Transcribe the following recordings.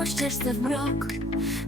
w mrok.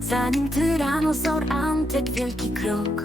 Zanim tyranosaur Antek wielki krok.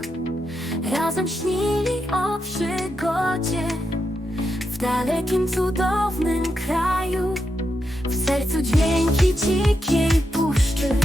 Razem śnili o przygodzie W dalekim, cudownym kraju. W sercu dźwięki dzikiej puszczy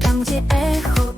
Tam, gdzie echo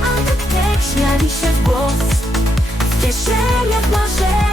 Franuś i Antek śmiali się w głos W kieszeniach marzenia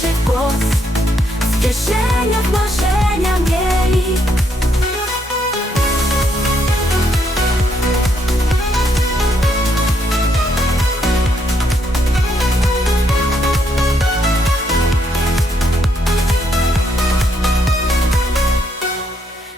w głos, w marzenia.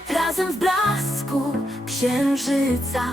Razem w blasku księżyca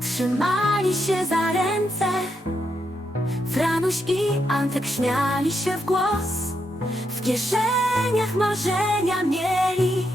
Trzymali się za ręce Franuś i Antek śmiali się w głos. W kieszeniach marzenia mieli